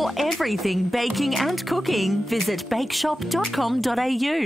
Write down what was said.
For everything baking and cooking, visit bakeshop.com.au.